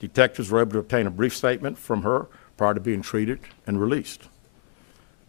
Detectives were able to obtain a brief statement from her prior to being treated and released.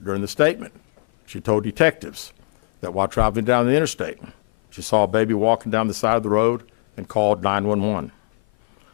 During the statement, she told detectives that while traveling down the interstate, she saw a baby walking down the side of the road and called 911.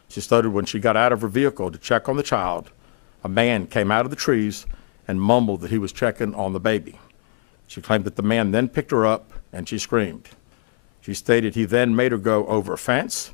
She stated when she got out of her vehicle to check on the child, a man came out of the trees and mumbled that he was checking on the baby. She claimed that the man then picked her up and she screamed. She stated he then made her go over a fence.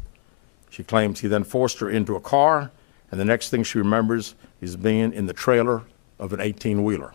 She claims he then forced her into a car, and the next thing she remembers is being in the trailer of an 18 wheeler.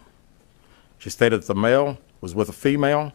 She stated that the male was with a female.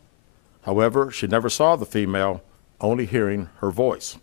However, she never saw the female, only hearing her voice.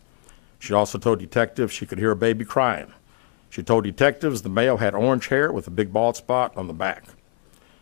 She also told detectives she could hear a baby crying. She told detectives the male had orange hair with a big bald spot on the back.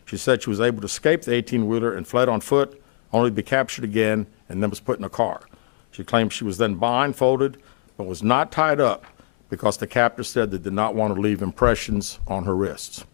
She said she was able to escape the 18 wheeler and fled on foot, only to be captured again and then was put in a car. She claimed she was then blindfolded but was not tied up because the captor said they did not want to leave impressions on her wrists.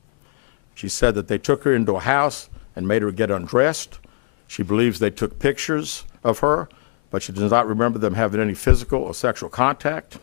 She said that they took her into a house and made her get undressed. She believes they took pictures of her, but she does not remember them having any physical or sexual contact.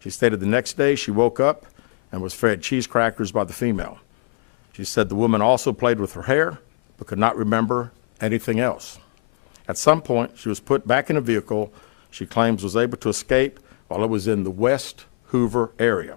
She stated the next day she woke up and was fed cheese crackers by the female. She said the woman also played with her hair, but could not remember anything else. At some point, she was put back in a vehicle she claims was able to escape while it was in the West Hoover area.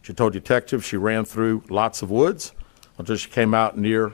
She told detectives she ran through lots of woods until she came out near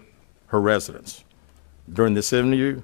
her residence. During this interview,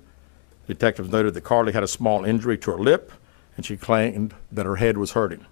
detectives noted that Carlee had a small injury to her lip, and she claimed that her head was hurting.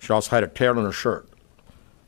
She also had a tear in her shirt.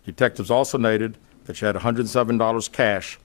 Detectives also noted that she had $107 cash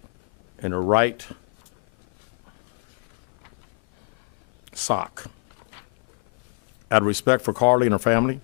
in her right sock. Out of respect for Carlee and her family,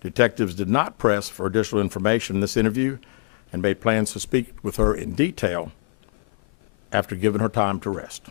detectives did not press for additional information in this interview and made plans to speak with her in detail after giving her time to rest.